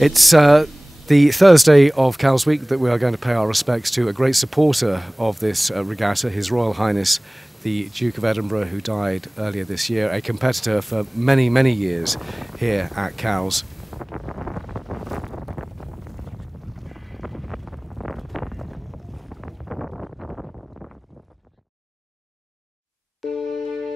It's uh, the Thursday of Cowes Week that we are going to pay our respects to a great supporter of this uh, regatta, His Royal Highness the Duke of Edinburgh, who died earlier this year, a competitor for many, many years here at Cowes.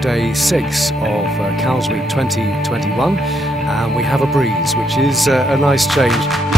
Day six of uh, Cowes Week 2021 and we have a breeze which is uh, a nice change.